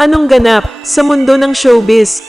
Anong ganap sa mundo ng showbiz?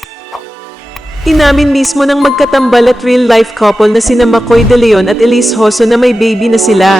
Inamin mismo ng magkatambal at real-life couple na sina McCoy De Leon at Elise Hoso na may baby na sila.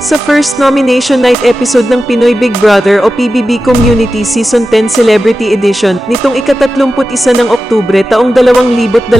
Sa first nomination night episode ng Pinoy Big Brother o PBB Community Season 10 Celebrity Edition nitong ika-31 ng Oktubre taong 2021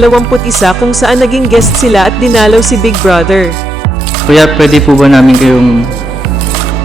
kung saan naging guest sila at dinalaw si Big Brother. Kuya, pwede po ba namin kayong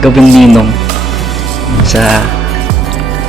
gawing ninong sa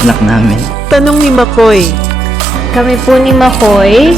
anak namin? Tanong ni McCoy, Kami po ni Makoy,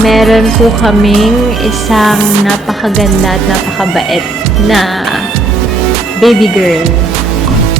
meron po kaming isang napakaganda at napakabait na baby girl.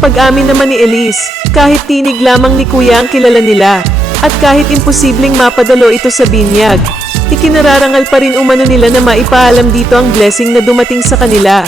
Pag-amin naman ni Elise, kahit tinig lamang ni Kuya ang kilala nila, at kahit imposibleng mapadalo ito sa binyag, ikinararangal pa rin umano nila na maipaalam dito ang blessing na dumating sa kanila.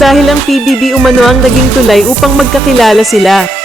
Dahil ang PBB umano ang naging tulay upang magkakilala sila.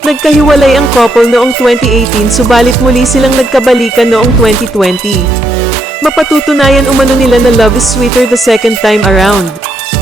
Nagkahiwalay ang couple noong 2018 subalit muli silang nagkabalikan noong 2020. Mapatutunayan umano nila na love is sweeter the second time around.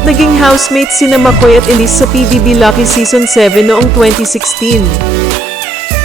Naging housemates sina McCoy at Elise sa PBB Lucky Season 7 noong 2016.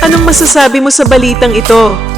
Anong masasabi mo sa balitang ito?